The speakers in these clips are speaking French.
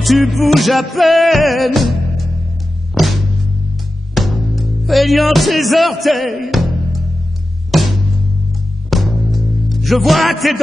tu bouges à peine, peignant tes orteils. Je vois tes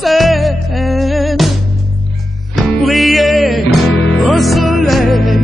saines briller au soleil.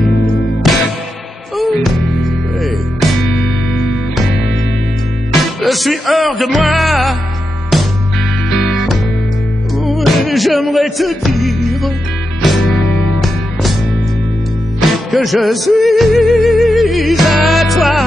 Je suis hors de moi. J'aimerais te dire que je suis à toi,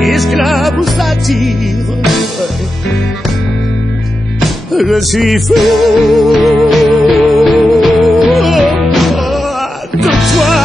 esclave ou satire. Je suis fou de toi.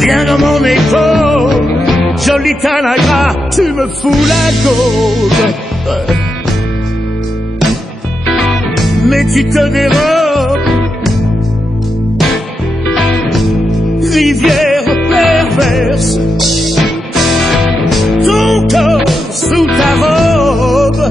Viens dans mon épaule, joli tanagra, tu me fous la gaule. Mais tu te dérobes, rivière perverse, ton corps sous ta robe,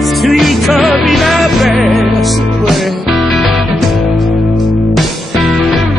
suis comme une averse. Ouais.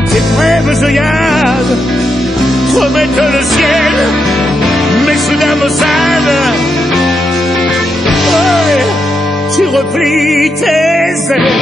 Tes brèves œillades promettent le ciel, mais soudain me. Tu replies tes ailes.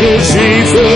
Je suis fou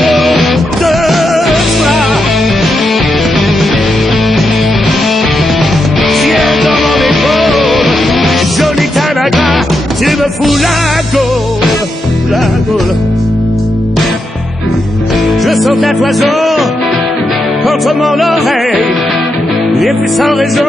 de toi. Dans mon épaule, joli tanagra, tu me fous la gaule. Je sens ta toison contre mon oreille, et puis sans raison,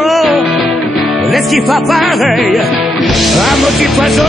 laisse qu'il pas pareil, à moitié poison,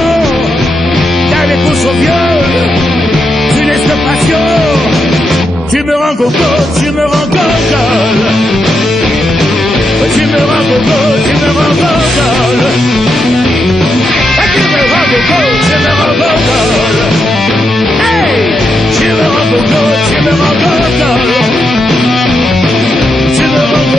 t'as les pouces au viol, tu laisses de passion, tu me rends gogo, tu me rends gogol. Tu me rends gogo, tu me rends gogol. Tu me rends tu me rends. Hey! Tu me rends tu me rends.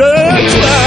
De toi.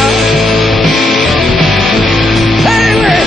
Hey, ouais.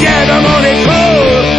Viens dans mon épaule,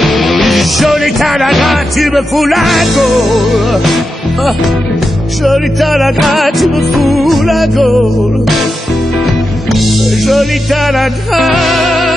joli tanagra, tu me fous la gaule. Ah, joli tu me fous la gaule. Joli tanagra.